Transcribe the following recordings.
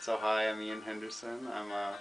So hi, I'm Ian Henderson. I'm a,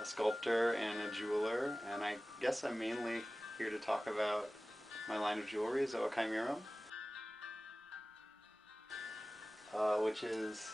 a sculptor and a jeweler, and I guess I'm mainly here to talk about my line of jewelry, Zoa Chimerum, uh, which is,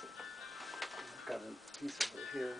I've got a piece of it here.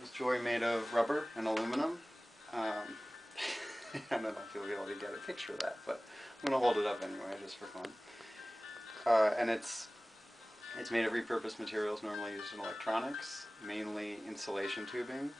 It's jewelry made of rubber and aluminum. Um, I don't know if you'll be able to get a picture of that, but I'm going to hold it up anyway, just for fun. Uh, and it's it's made of repurposed materials normally used in electronics, mainly insulation tubing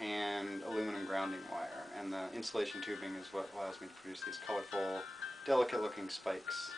and aluminum grounding wire. And the insulation tubing is what allows me to produce these colorful, delicate looking spikes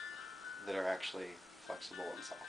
that are actually flexible and soft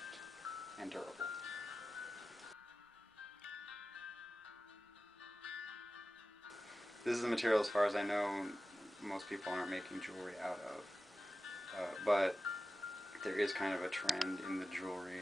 and durable. This is the material, as far as I know, most people aren't making jewelry out of. Uh, but there is kind of a trend in the jewelry,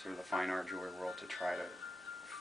sort of the fine art jewelry world, to try to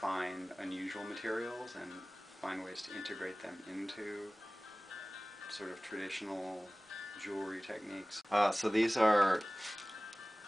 find unusual materials and find ways to integrate them into sort of traditional jewelry techniques. Uh, so these are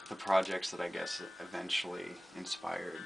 the projects that I guess eventually inspired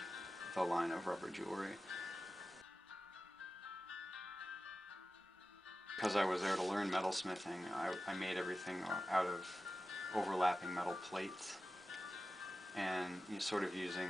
the line of rubber jewelry. Because I was there to learn metalsmithing, I, I made everything out of overlapping metal plates and you know, sort of using,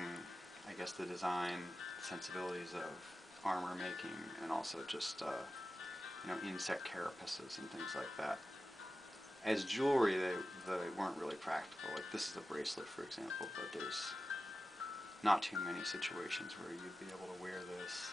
I guess, the design sensibilities of armor making and also just, uh, you know, insect carapaces and things like that. As jewelry, they, they weren't really practical. Like this is a bracelet, for example, but there's not too many situations where you'd be able to wear this.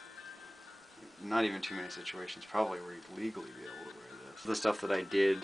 Not even too many situations, probably, where you'd legally be able to wear this. The stuff that I did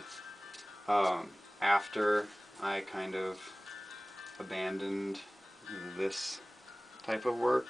um, after I kind of abandoned this type of work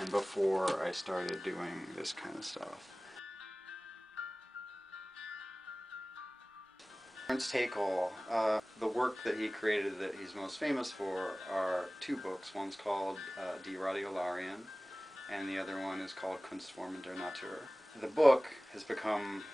and before I started doing this kind of stuff. Ernst Haeckel, uh, the work that he created that he's most famous for are two books. One's called uh, Die Radiolarien and the other one is called Kunstformen der Natur. The book has become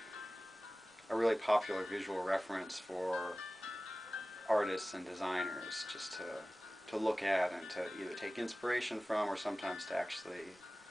a really popular visual reference for artists and designers just to, to look at and to either take inspiration from or sometimes to actually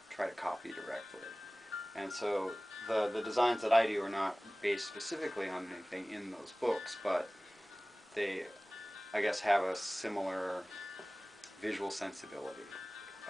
try to copy directly. And so the, the designs that I do are not based specifically on anything in those books, but they, I guess, have a similar visual sensibility.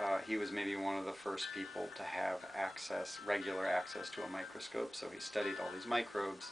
Uh, he was maybe one of the first people to have access, regular access to a microscope, so he studied all these microbes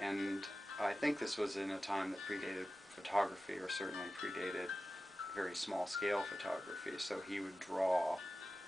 and I think this was in a time that predated photography or certainly predated very small scale photography. So he would draw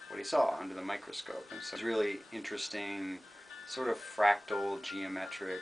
what he saw under the microscope. And so it's really interesting sort of fractal geometric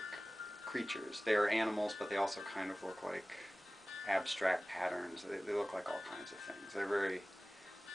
creatures. They are animals, but they also kind of look like abstract patterns. They, they look like all kinds of things. They're very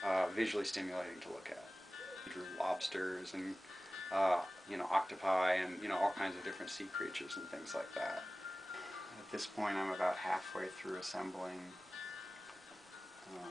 uh, visually stimulating to look at. He drew lobsters and uh, you know octopi and you know all kinds of different sea creatures and things like that. At this point I'm about halfway through assembling um,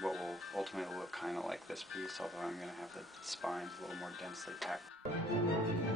what will ultimately look kind of like this piece, although I'm going to have the spines a little more densely packed.